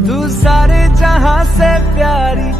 तू सारे जहां से प्यारी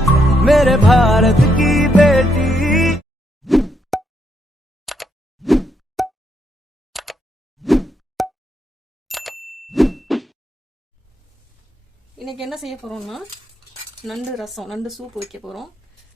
मेरे भारत की बेटी இன்றைக்கி என்ன செய்ய போகிறோம்னா நண்டு ரசம் நண்டு சூப் வைக்க போகிறோம்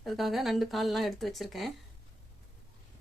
அதுக்காக நண்டு கால்லாம் எடுத்து வச்சுருக்கேன்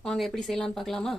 வாங்க எப்படி செய்யலாம்னு பார்க்கலாமா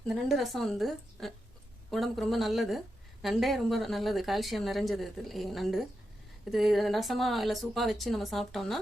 இந்த நண்டு ரசம் வந்து அஹ், உடம்புக்கு ரொம்ப நல்லது நண்டே ரொம்ப நல்லது கால்சியம் நிறைஞ்சது இது. நண்டு. இது ரசமாக இல்லை சூப்பாக வச்சு நம்ம சாப்பிட்டோம்னா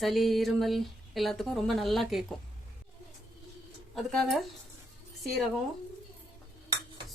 சளி இருமல் எல்லாத்துக்கும் ரொம்ப நல்லா கேட்கும் அதுக்காக சீரகம்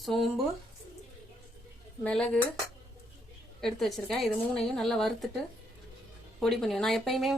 சோம்பு மிளகு எடுத்து வச்சுருக்கேன். இது மூணையும் நல்லா வறுத்துட்டு பொடி பண்ணி நான் எப்பயுமே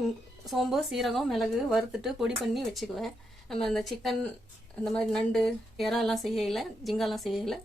சோம்பு சீரகம் மிளகு வறுத்துட்டு பொடி பண்ணி வச்சுக்குவேன். நம்ம இந்த சிக்கன் இந்த மாதிரி நண்டு இறாலாம் செய்யலை ஜிங்காலாம் செய்யலை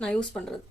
நான் யூஸ் பண்ணுறது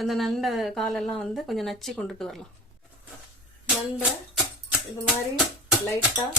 அந்த நண்டை காலெல்லாம் வந்து கொஞ்சம் நச்சு கொண்டுட்டு வரலாம். நண்டை இது மாதிரி லைட்டாக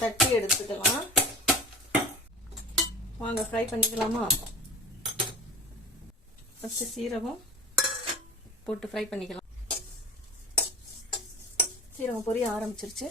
தட்டி எடுத்துக்கலாம். வாங்க ஃப்ரை பண்ணிக்கலாமா? ஃபஸ்ட்டு சீரகம் போட்டு ஃப்ரை பண்ணிக்கலாம். சீரகம் பொரிய ஆரம்பிச்சிருச்சு.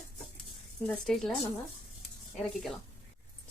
இந்த ஸ்டேஜில் நம்ம இறக்கிக்கலாம்.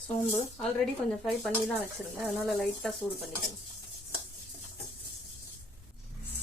சோம்பு ஆல்ரெடி கொஞ்சம் ஃப்ரை பண்ணி தான் வச்சுருந்தேன். அதனால் லைட்டாக சூடு பண்ணிக்கலாம்.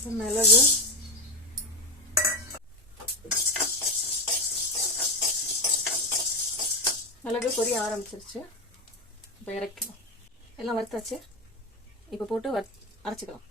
மிளகு. மிளகு பொரிய ஆரம்பிச்சிருச்சு. இப்போ இறக்கலாம் எல்லாம் வறுத்தாச்சு. இப்போ போட்டு வறு அரைச்சிக்கலாம்.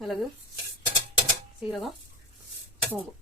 மிளகு சீரகம் சோம்பு.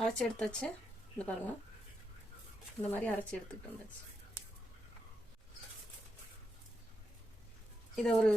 அரைச்சி எடுத்தாச்சு. இந்த பாருங்க. இந்த மாதிரி அரைச்சி எடுத்துக்கிட்டு வந்தாச்சு. இதை ஒரு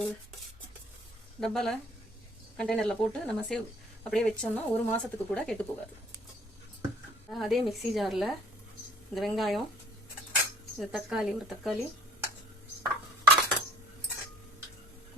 டப்பாவில் கண்டெய்னரில் போட்டு நம்ம சேவ் அப்படியே வச்சோம்னா ஒரு மாதத்துக்கு கூட கெட்டு போகாது. அதே மிக்சி ஜாரில் இந்த வெங்காயம் இந்த தக்காளி ஒரு தக்காளி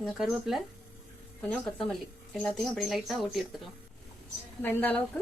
இந்த கருவேப்பிலை கொஞ்சம் கொத்தமல்லி எல்லாத்தையும் அப்படியே லைட்டாக ஒட்டி எடுத்துக்கலாம். நான் இந்த அளவுக்கு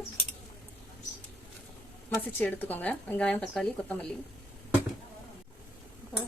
மசிச்சு எடுத்துக்கோங்க. வெங்காயம் தக்காளி கொத்தமல்லி.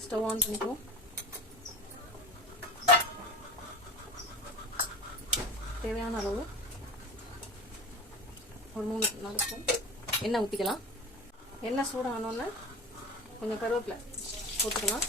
ஸ்டவ் ஆன் பண்ணிக்குவோம். தேவையான அளவு ஒரு மூணு நாலு ஸ்பூன் எண்ணெய் ஊற்றிக்கலாம் எண்ணெய் சூடானோன்னு கொஞ்சம் கருவேப்பிலை போட்டுக்கலாம்.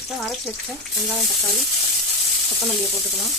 இப்போ அரைச்சி வச்சேன் வெங்காயம் தக்காளி கொத்தமல்லியை போட்டுக்கலாம்.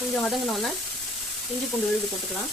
கொஞ்சம் வதங்கினோன்னே இஞ்சி பூண்டு விழுது போட்டுக்கலாம்.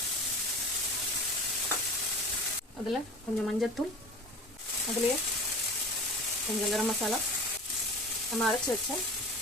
அதில் கொஞ்சம் மஞ்சத்தூள் அதுலேயே கொஞ்சம் கரம் மசாலா. நம்ம அரைச்சி வச்ச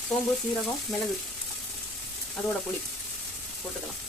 சோம்பு சீரகம் மிளகு அதோட பொடி போட்டுக்கலாம்.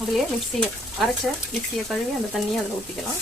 அதுலேயே மிக்சியை அரைச்ச மிக்சியை கழுவி அந்த தண்ணியை அதில் ஊற்றிக்கலாம்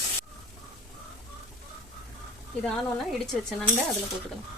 இது ஆனோன்னா இடித்து வச்ச நண்டை அதில் போட்டுக்கலாம்.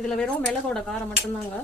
இதில் வெறும் மிளகோட காரம் மட்டும்தாங்க.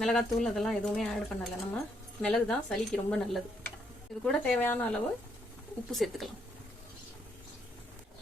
மிளகாத்தூள் அதெல்லாம் எதுவுமே ஆட் பண்ணலை. நம்ம மிளகு தான் சளிக்கு ரொம்ப நல்லது. இது கூட தேவையான அளவு உப்பு சேர்த்துக்கலாம்.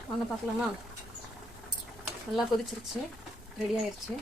வாங்க பார்க்கலாமா? நல்லா கொதிச்சிருச்சு. ரெடி ஆயிடுச்சு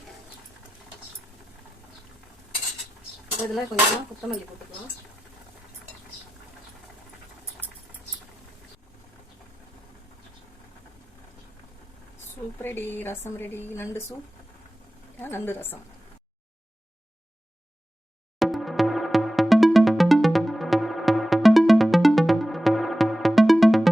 இதில் கொஞ்சமாக கொத்தமல்லி போட்டுக்கலாம். சூப் ரெடி ரசம் ரெடி நண்டு சூப் நண்டு ரசம்?